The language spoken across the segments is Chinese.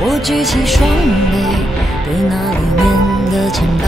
我举起双臂，对那里面的千百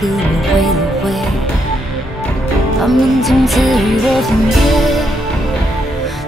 个轮回轮回。他们从此与我分别，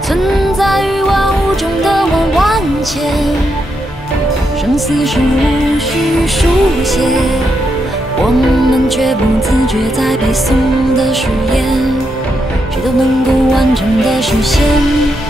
存在于万物中的万万千。生死是无需书写，我们却不自觉在背诵的誓言，谁都能够完整的实现。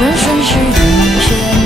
转瞬是云轩，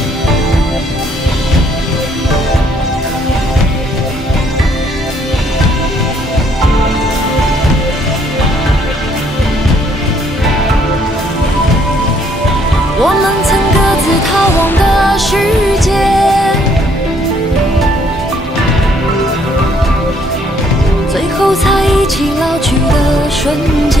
瞬间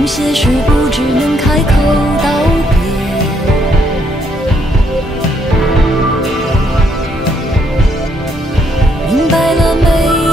有些事不知能开口道别明白了没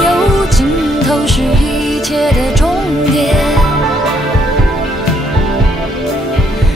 有尽头是一切的终点。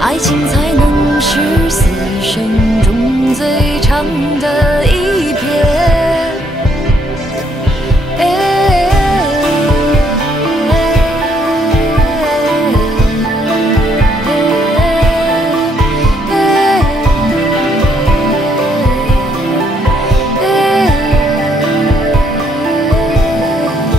爱情才能是死生中最长的